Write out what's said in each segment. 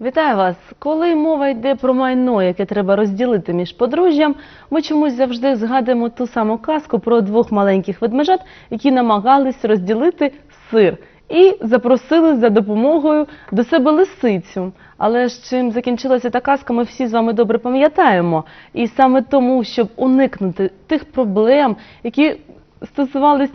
Вітаю вас! Коли мова йде про майно, яке треба розділити між подружжям, ми чомусь завжди згадуємо ту саму казку про двох маленьких ведмежат, які намагались розділити сир і запросили за допомогою до себе лисицю. Але ж чим закінчилася та казка, ми всі з вами добре пам'ятаємо. І саме тому, щоб уникнути тих проблем, які стосувались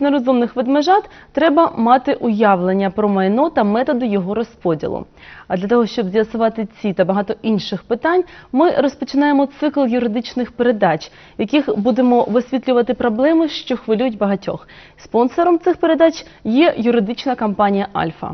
нерозумних ведмежат, треба мати уявлення про майно та методи його розподілу. А для того, щоб з'ясувати ці та багато інших питань, ми розпочинаємо цикл юридичних передач, в яких будемо висвітлювати проблеми, що хвилюють багатьох. Спонсором цих передач є юридична компанія Альфа.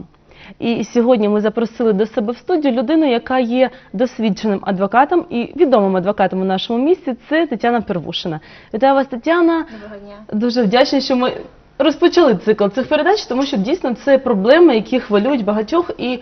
І сьогодні ми запросили до себе в студію людину, яка є досвідченим адвокатом і відомим адвокатом у нашому місті. Це Тетяна Первушина. Вітаю вас, Тетяна. Доброго дня. Дуже вдячні, що ми розпочали цикл цих передач, тому що дійсно це проблеми, які хвилюють багатьох, і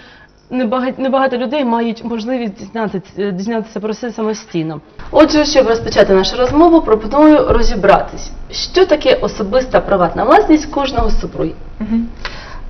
небагато, небагато людей мають можливість дізнатися, дізнатися про це самостійно. Отже, щоб розпочати нашу розмову, пропоную розібратись, що таке особиста приватна власність кожного з супругів.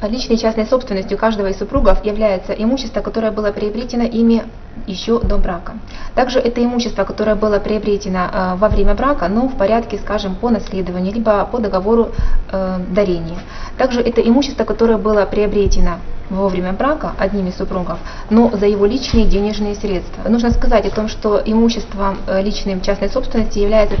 Личной частной собственностью каждого из супругов является имущество, которое было приобретено ими еще до брака. Также это имущество, которое было приобретено э, во время брака, но в порядке, скажем, по наследованию, либо по договору э, дарения. Также это имущество, которое было приобретено во время брака одним из супругов, но за его личные денежные средства. Нужно сказать о том, что имуществом э, личной частной собственности являются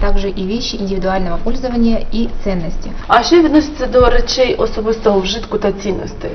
также и вещи индивидуального пользования и ценности. А що відноситься до речей особистого вжитку та цінностей?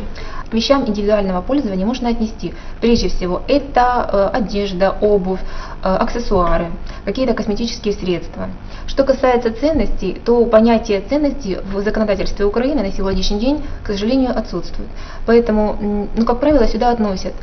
К вещам индивидуального пользования можно отнести прежде всего это э, одежда, обувь, э, аксессуары, какие-то косметические средства. Что касается ценностей, то понятие ценности в законодательстве Украины на сегодняшний день, к сожалению, отсутствует. Поэтому, ну, как правило, сюда относят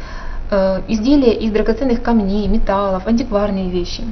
э, изделия из драгоценных камней, металлов, антикварные вещи.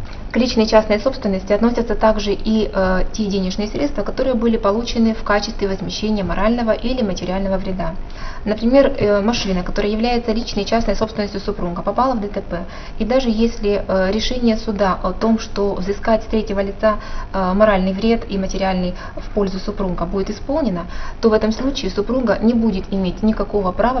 К личной частной собственности относятся также и э, те денежные средства, которые были получены в качестве возмещения морального или материального вреда. Например, э, машина, которая является личной частной собственностью супруга, попала в ДТП. И даже если э, решение суда о том, что взыскать с третьего лица э, моральный вред и материальный в пользу супруга будет исполнено, то в этом случае супруга не будет иметь никакого права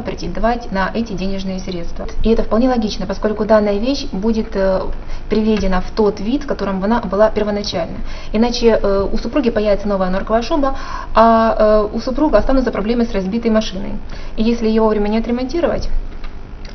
претендовать на эти денежные средства. И это вполне логично, поскольку данная вещь будет э, приведена в тот вид, в котором она была первоначально. Иначе э, у супруги появится новая норковая шуба, а э, у супруга останутся проблемы с разбитой машиной. И если ее вовремя не отремонтировать,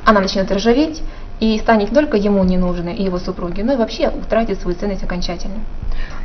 она начнет ржаветь и станет не только ему не нужной и его супруге, но и вообще утратит свою ценность окончательно.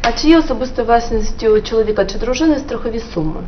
А чи є особистою власністю чоловіка чи дружини страхові суми?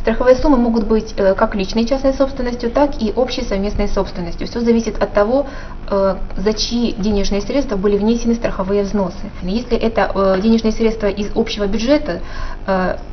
Страховые суммы могут быть э, как личной частной собственностью, так и общей совместной собственностью. Все зависит от того, э, за чьи денежные средства были внесены страховые взносы. Если это э, денежные средства из общего бюджета,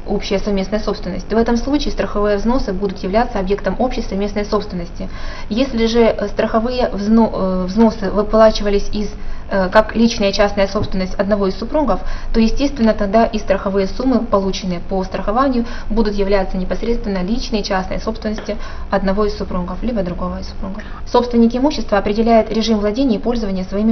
общая совместная собственность, то в этом случае страховые взносы будут являться объектом общей совместной собственности. Если же страховые взно- взносы выплачивались из как личная частная собственность одного из супругов, то естественно тогда и страховые суммы, полученные по страхованию, будут являться непосредственно личной частной собственностью одного из супругов, либо другого из супругов. Собственник имущества определяет режим владения и пользования своим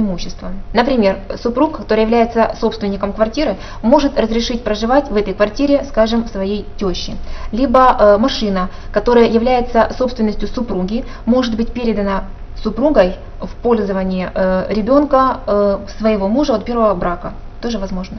имуществом. Например, супруг, который является собственником квартиры, может разрешить проживать в этой квартире, скажем, своей теще. Либо э, машина, которая является собственностью супруги, может быть передана супругой в пользование э, ребенка э, своего мужа от первого брака. Тоже возможно.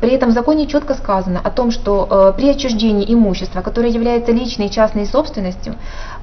При этом в законе четко сказано о том, что э, при отчуждении имущества, которое является личной и частной собственностью,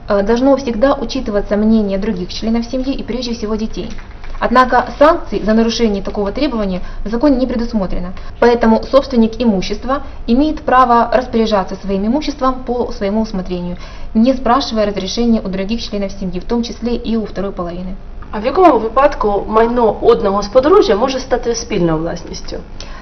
должно всегда учитываться мнение других членов семьи и прежде всего детей. Однако санкций за нарушение такого требования в законе не предусмотрено. Поэтому собственник имущества имеет право распоряжаться своим имуществом по своему усмотрению, не спрашивая разрешения у других членов семьи, в том числе и у второй половины. А в якому випадку майно одного з подружжя може стати спільною власністю?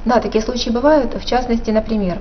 Да, такие случаи бывают. В частности, например,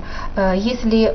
если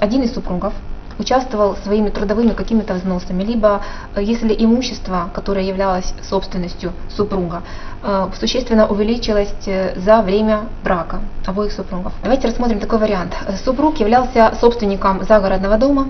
один из супругов участвовал своими трудовыми какими-то взносами, либо э, если имущество, которое являлось собственностью супруга, э, существенно увеличилось э, за время брака обоих супругов. Давайте рассмотрим такой вариант. Супруг являлся собственником загородного дома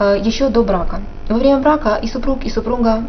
еще до брака. Во время брака и супруг, и супруга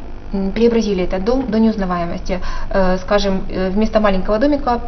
преобразили этот дом до неузнаваемости. Э, Скажем, э, вместо маленького домика,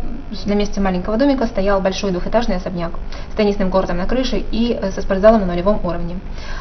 на месте маленького домика стоял большой двухэтажный особняк с теннисным кортом на крыше и э, со спортзалом на нулевом уровне.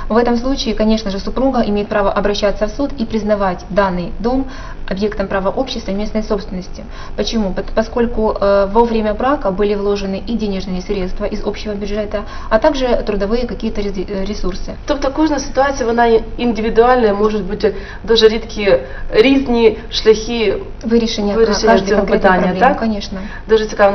В этом случае, конечно же, супруга имеет право обращаться в суд и признавать данный дом объектом права общей совместной собственности. Почему? Пот- Поскольку э, во время брака были вложены и денежные средства из общего бюджета, а также трудовые какие-то рези- э, ресурсы. Тобто кожна ситуація вона є індивідуальна, і можуть бути дуже рідкі Різні шляхи Вирішення, Вирішення цього питання, так? конечно. Дуже цікава у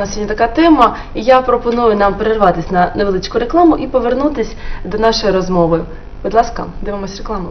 нас сьогодні така тема. І я пропоную нам перерватися на невеличку рекламу і повернутися до нашої розмови. Будь ласка, дивимось рекламу.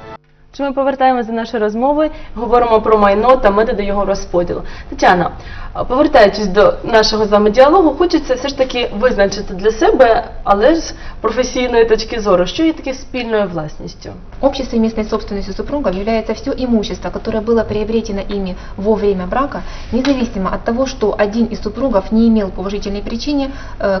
Чи ми повертаємося до нашої розмови, говоримо про майно та методи його розподілу. Тетяна, а повертаючись до нашого з вами діалогу, хочеться все ж таки визначити для себе, але з професійної точки зору, що є таке спільною власністю. Общей совместной собственностью супругов является все имущество, которое было приобретено ими во время брака, независимо от того, что один из супругов не имел по уважительной причине э,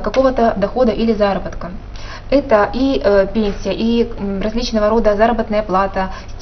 какого-то дохода или заработка. Это и э, пенсия, и м, различного рода заработная плата, стипендия.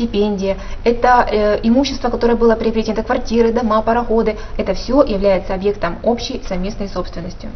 Это э, имущество, которое было приобретено, это квартиры, дома, пароходы. Это все является объектом общей совместной собственностью.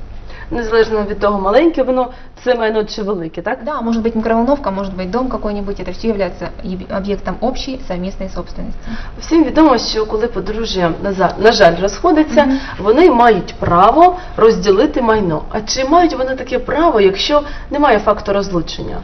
Незалежно від того, маленьке воно це майно чи велике, так? Да, может быть микроволновка, может быть дом какой-нибудь. Это все является еб- объектом общей совместной собственности. Всім відомо, що коли подружжя на за- на жаль розходиться, Мгм. вони мають право розділити майно. А чи мають вони таке право, якщо немає факту розлучення?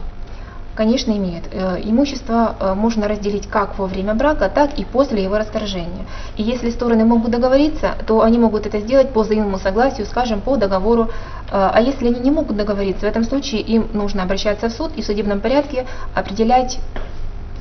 Конечно, имеет. Э, Имущество э, можно разделить как во время брака, так и после его расторжения. И если стороны могут договориться, то они могут это сделать по взаимному согласию, скажем, по договору. Э, А если они не могут договориться, в этом случае им нужно обращаться в суд и в судебном порядке определять,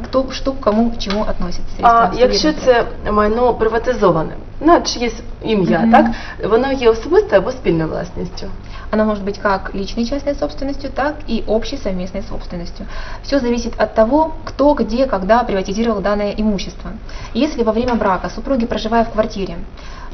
кто, что к кому, к чему относится. А средства якщо судебного це майно приватизоване, на чиєсь ім'я, Мгм. так воно є особистою або спільною власністю. Оно может быть как личной частной собственностью, так и общей совместной собственностью. Все зависит от того, кто, где, когда приватизировал данное имущество. Если во время брака супруги, проживая в квартире,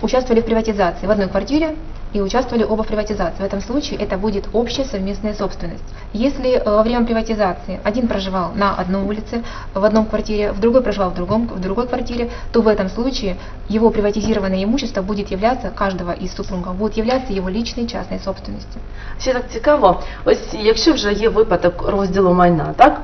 участвовали в приватизации в одной квартире и участвовали оба в приватизации, в этом случае это будет общая совместная собственность. Если э, во время приватизации один проживал на одной улице, в одном квартире, в другой проживал в, другом, в другой квартире, то в этом случае его приватизированное имущество будет являться, каждого из супругов, будет являться его личной частной собственностью. Ще так цікаво, ось якщо вже є випадок розділу майна, так?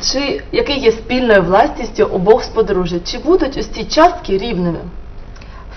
Чи який є спільною власністю обох з подружжя? Чи будуть ось ці частки рівними?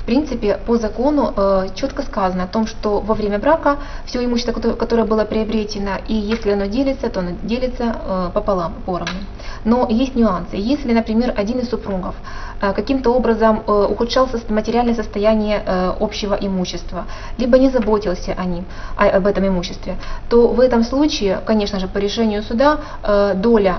В принципе, по закону э, четко сказано о том, что во время брака все имущество, которое, было приобретено, и если оно делится, то оно делится э, пополам, поровну. Но есть нюансы. Если, например, один из супругов каким-то образом э, ухудшал сос- материальное состояние э, общего имущества, либо не заботился о ним, о- об этом имуществе, то в этом случае, конечно же, по решению суда э, доля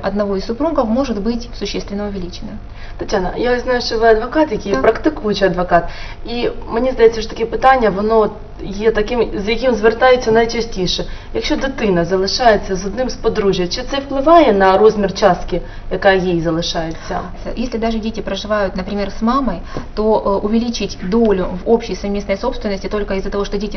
одного из супругов может быть существенно увеличена. Тетяна, я знаю, що ви адвокат, який Так. практикуючий адвокат. І мені здається, що таке питання, воно є таким, з яким звертаються найчастіше. Якщо дитина залишається з одним з подружжя, чи це впливає на розмір частки, яка їй залишається? Если даже дети проживают, например, с мамой, то э, увеличить долю в общей совместной собственности только из-за того, что дети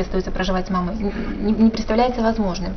остаются проживать с мамой, н- не, не представляется возможным.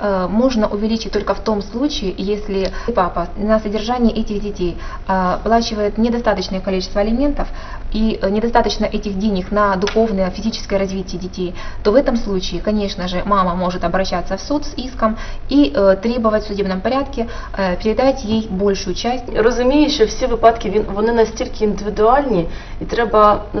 Э, можно увеличить только в том случае, если папа на содержание этих детей э, оплачивает недостаточное количество алиментов и э, недостаточно этих денег на духовное, физическое развитие детей, то в этом случае, конечно же, мама может обращаться в суд с иском и э, требовать в судебном порядке э, передать ей большую часть Розумію, що всі випадки він вони настільки індивідуальні, і треба на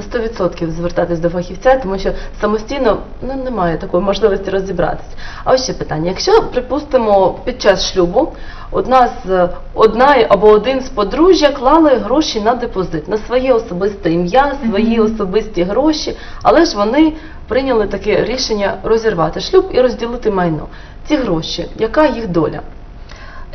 100% звертатись до фахівця, тому що самостійно ну, немає такої можливості розібратись. А ось ще питання: якщо, припустимо, під час шлюбу одна з одна або один з подружжя клали гроші на депозит, на своє особисте ім'я, свої Мгм. особисті гроші, але ж вони прийняли таке рішення розірвати шлюб і розділити майно. Ці гроші, яка їх доля?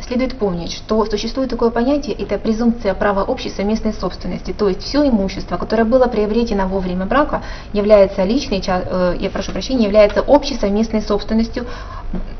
Следует помнить, что существует такое понятие, это презумпция права общей совместной собственности. То есть все имущество, которое было приобретено во время брака, является личной, ча- э, я прошу прощения, является общей совместной собственностью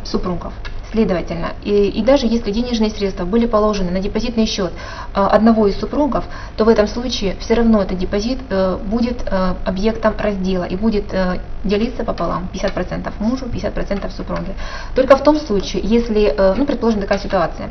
супругов. Следовательно, и, и даже если денежные средства были положены на депозитный счет э, одного из супругов, то в этом случае все равно этот депозит э, будет э, объектом раздела и будет э, делиться пополам, 50% мужу, 50% супруге. Только в том случае, если, э, ну, предположим, такая ситуация,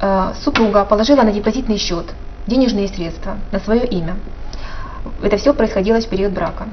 э, супруга положила на депозитный счет денежные средства на свое имя. Это все происходило в период брака.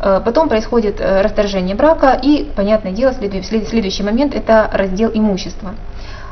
Э, Потом происходит э, расторжение брака и, понятное дело, следующий момент – это раздел имущества.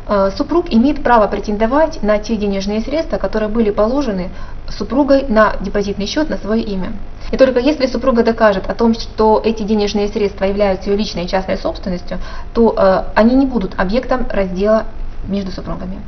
Э, Супруг имеет право претендовать на те денежные средства, которые были положены супругой на депозитный счет на свое имя. И только если супруга докажет о том, что эти денежные средства являются ее личной и частной собственностью, то они не будут объектом раздела между супругами.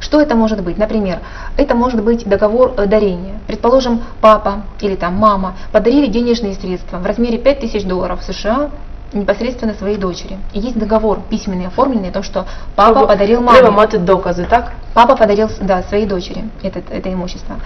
Что это может быть? Например, это может быть договор э, дарения. Предположим, папа или там мама подарили денежные средства в размере 5000 долларов США непосредственно своей дочери. И есть договор письменный, оформленный о том, что папа Треба- подарил Треба маме. мати докази, так? Папа подарил да, своей дочери это, это имущество.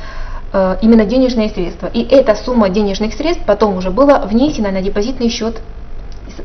Э, Именно денежные средства. И эта сумма денежных средств потом уже была внесена на депозитный счет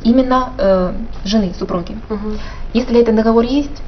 именно э, жены, супруги. Угу. Если этот договор есть,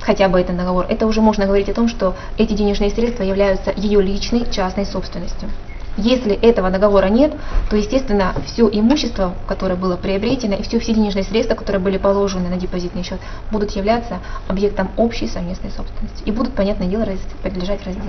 хотя бы этот договор, это уже можно говорить о том, что эти денежные средства являются ее личной частной собственностью. Если этого договора нет, то, естественно, все имущество, которое было приобретено, и все, все денежные средства, которые были положены на депозитный счет, будут являться объектом общей совместной собственности и будут, понятное дело, раз- подлежать разделу.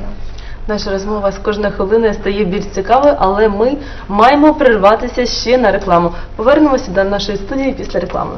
Наша розмова з кожної хвилини стає більш цікавою, але ми маємо прерватися ще на рекламу. Повернемося до нашої студії після реклами.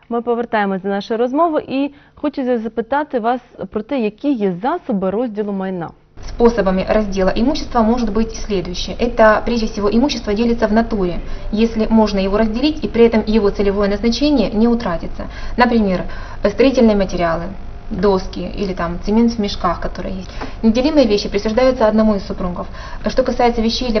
Ми повертаємось до нашої розмови і хочу запитати вас про те, які є засоби розділу майна. Способами раздела имущества может быть следующее. Это прежде всего имущество делится в натуре, если можно его разделить и при этом его целевое назначение не утратится. Например, э, строительные материалы, доски или там цемент в мешках, которые есть. Неделимые вещи присуждаются одному из супругов. Что касается вещей для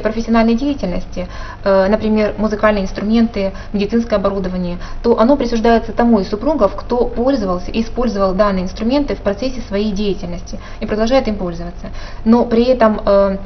профессиональной деятельности, э, например, музыкальные инструменты, медицинское оборудование, то оно присуждается тому из супругов, кто пользовался и использовал данные инструменты в процессе своей деятельности и продолжает им пользоваться. Но при этом э,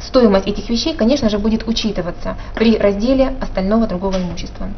стоимость этих вещей, конечно же, будет учитываться при разделе остального другого имущества.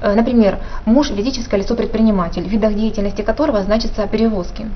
Э, Например, муж – физическое лицо-предприниматель, в видах деятельности которого значатся перевозки.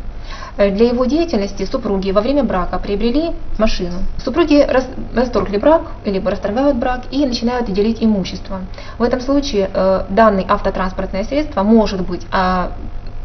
Э, Для его деятельности супруги во время брака приобрели машину. Супруги рас- расторгли брак, либо расторгают брак и начинают делить имущество. В этом случае э, данный автотранспортное средство может быть а,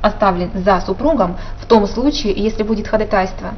оставлен за супругом в том случае, если будет ходатайство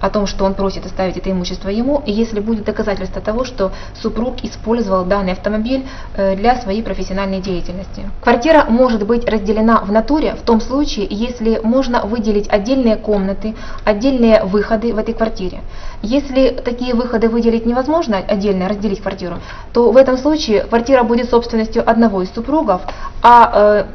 о том, что он просит оставить это имущество ему, если будет доказательство того, что супруг использовал данный автомобиль э, для своей профессиональной деятельности. Квартира может быть разделена в натуре в том случае, если можно выделить отдельные комнаты, отдельные выходы в этой квартире. Если такие выходы выделить невозможно, отдельно разделить квартиру, то в этом случае квартира будет собственностью одного из супругов, а э,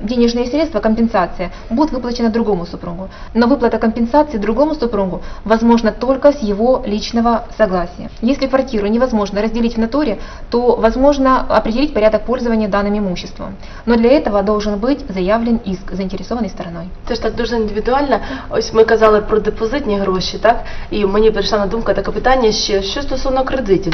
денежные средства, компенсация, будут выплачены другому супругу. Но выплата компенсации другому супругу возможно только с его личного согласия. Если квартиру невозможно разделить в натуре, то возможно определить порядок пользования данным имуществом. Но для этого должен быть заявлен иск заинтересованной стороной. Це ж так дуже індивідуально. Ось ми казали про депозитні гроші, так? І мені прийшла на думку таке питання ще, що стосовно кредитів.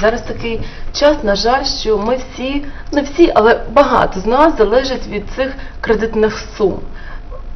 Зараз такий час, на жаль, що ми всі, не всі, але багато з нас залежить від Цих кредитних сум.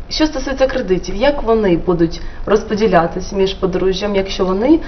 Що стосується кредитів, як вони будуть розподілятись між подружжям, якщо вони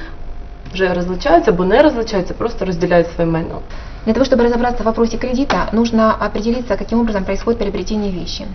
вже розлучаються або не розлучаються, просто розділяють своє майно? Для того, чтобы разобраться в вопросе кредита, нужно определиться, каким образом происходит приобретение вещи.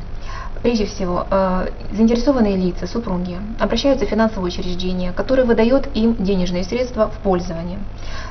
Прежде всего, э, заинтересованные лица, супруги, обращаются в финансовое учреждение, которое выдает им денежные средства в пользование.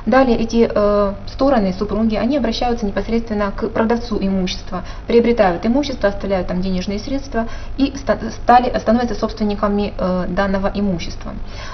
Далее эти э, стороны, супруги, они обращаются непосредственно к продавцу имущества, приобретают имущество, оставляют там денежные средства и ста- стали, становятся собственниками э, данного имущества.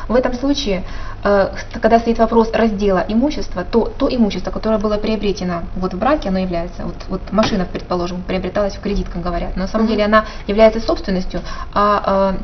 В этом случае, когда стоит вопрос раздела имущества, то то имущество, которое было приобретено вот в браке, оно является, вот, вот машина, предположим, приобреталась в кредит, как говорят, но на самом деле она является собственностью, а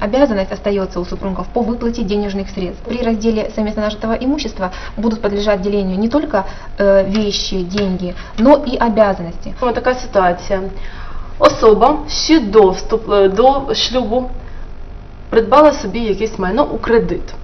э, обязанность остается у супругов по выплате денежных средств. При разделе совместно нажитого имущества будут подлежать делению не только э, вещи, деньги, но и обязанности. Ось така ситуація. Особа ще до вступ е, до шлюбу придбала собі якесь майно у кредит.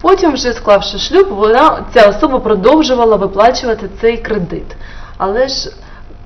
Потім, вже склавши шлюб, вона ця особа продовжувала виплачувати цей кредит. Але ж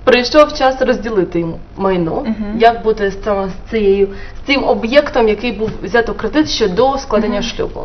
прийшов час розділити йому майно, Мгм. як бути з, цим- з цією з цим об'єктом, який був взято в кредит ще до складення Мгм. шлюбу.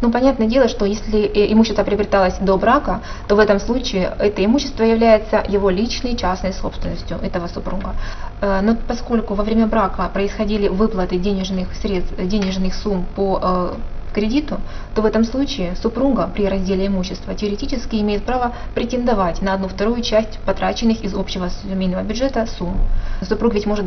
Ну, понятное дело, что если э, имущество приобреталось до брака, то в этом случае это имущество является его личной частной собственностью этого супруга. Э, Но поскольку во время брака происходили выплаты денежных средств, денежных сумм по э, кредиту, то в этом случае супруга при разделе имущества теоретически имеет право претендовать на одну вторую часть потраченных из общего семейного бюджета сумм. Супруг ведь может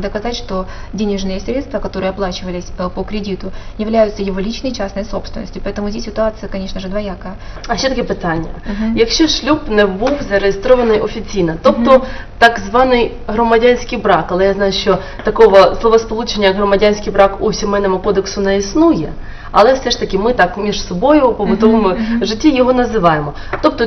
доказать, что денежные средства, которые оплачивались э, по кредиту, являются его личной частной собственностью. Поэтому здесь ситуация, конечно же, двоякая. А ще таке питання: Мгм. якщо шлюб не був зареєстрований офіційно, тобто Мгм. так званий громадянський брак, але я знаю, що такого словосполучення як громадянський брак у сімейному кодексу не існує. Але все ж таки ми так між собою у побутовому Мгм, мгм. житті його називаємо. Тобто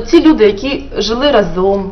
ці люди, які жили разом.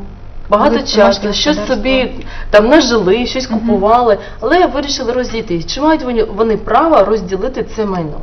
Багато Були часу, домашнє щось господарство. собі там нажили, щось Мгм. купували, але вирішили розійтись. Чи мають вони, вони право розділити це майно?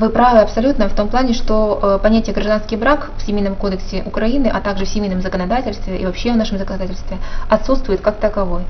Вы правы абсолютно в том плане, что э, понятие гражданский брак в Семейном кодексе Украины, а также в семейном законодательстве и вообще в нашем законодательстве отсутствует как таковой.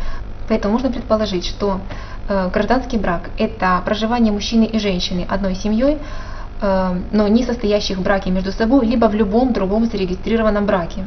Поэтому можно предположить, что э, гражданский брак – это проживание мужчины и женщины одной семьей, э, но не состоящих в браке между собой, либо в любом другом зарегистрированном браке.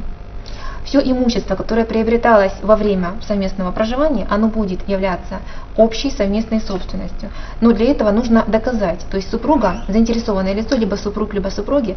Все имущество, которое приобреталось во время совместного проживания, оно будет являться общей совместной собственностью. Но для этого нужно доказать, то есть супруга, заинтересованное лицо, либо супруг, либо супруги,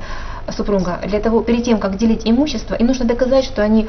супруга, для того, перед тем, как делить имущество, им нужно доказать, что они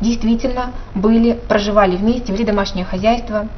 действительно были, проживали вместе, вели домашнее хозяйство,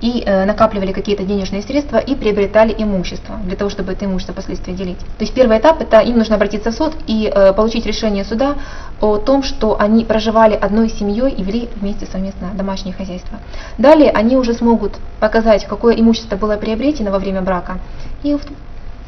и э, накапливали какие-то денежные средства и приобретали имущество для того, чтобы это имущество впоследствии делить. То есть первый этап это им нужно обратиться в суд и э, получить решение суда о том, что они проживали одной семьей и вели вместе совместно домашнее хозяйство. Далее они уже смогут показать, какое имущество было приобретено во время брака и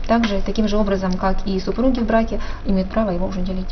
также таким же образом, как и супруги в браке, имеют право его уже делить.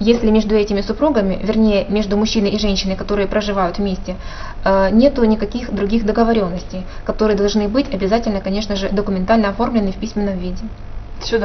Если между этими супругами, вернее, между мужчиной и женщиной, которые проживают вместе, э, нету никаких других договоренностей, которые должны быть обязательно, конечно же, документально оформлены в письменном виде.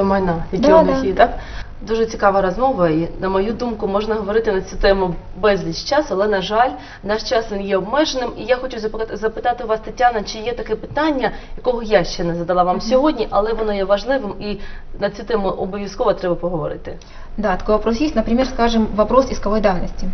Майна, яке Да, да. так? Дуже цікава розмова, і на мою думку, можна говорити на цю тему безліч часу, але на жаль, наш час він є обмеженим. І я хочу запитати- вас, Тетяна, чи є таке питання, якого я ще не задала вам сьогодні, але воно є важливим, і на цю тему обов'язково треба поговорити. Да, такой вопрос есть. Например, скажем, вопрос исковой давности.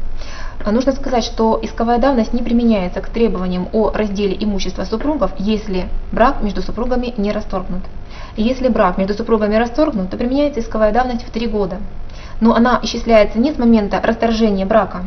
Нужно сказать, что исковая давность не применяется к требованиям о разделе имущества супругов, если брак между супругами не расторгнут. Если брак между супругами расторгнут, то применяется исковая давность в три года. Но она исчисляется не с момента расторжения брака,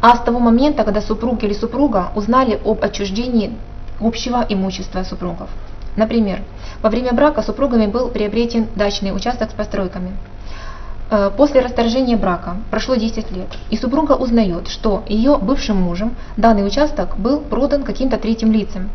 а с того момента, когда супруг или супруга узнали об отчуждении общего имущества супругов. Например, во время брака супругами был приобретен дачный участок с постройками. Э, После расторжения брака прошло 10 лет, и супруга узнает, что ее бывшим мужем данный участок был продан каким-то третьим лицам.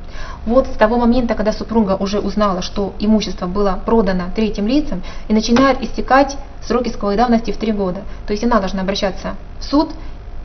Вот с того момента, когда супруга уже узнала, что имущество было продано третьим лицам, и начинает истекать срок исковой давности в 3 года. То есть она должна обращаться в суд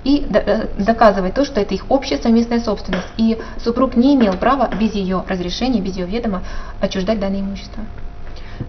и э, доказывать то, что это их общая совместная собственность. И супруг не имел права без ее разрешения, без ее ведома отчуждать данное имущество.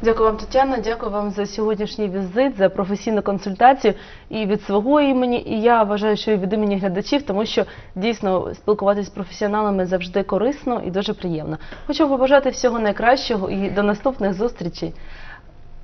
Дякую вам, Тетяна. Дякую вам за сьогоднішній візит, за професійну консультацію і від свого імені. І я вважаю, що і від імені глядачів, тому що дійсно спілкуватися з професіоналами завжди корисно і дуже приємно. Хочу побажати всього найкращого і до наступних зустрічей.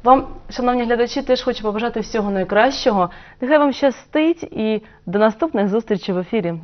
Вам, шановні глядачі, теж хочу побажати всього найкращого. Нехай вам щастить і до наступних зустрічей в ефірі.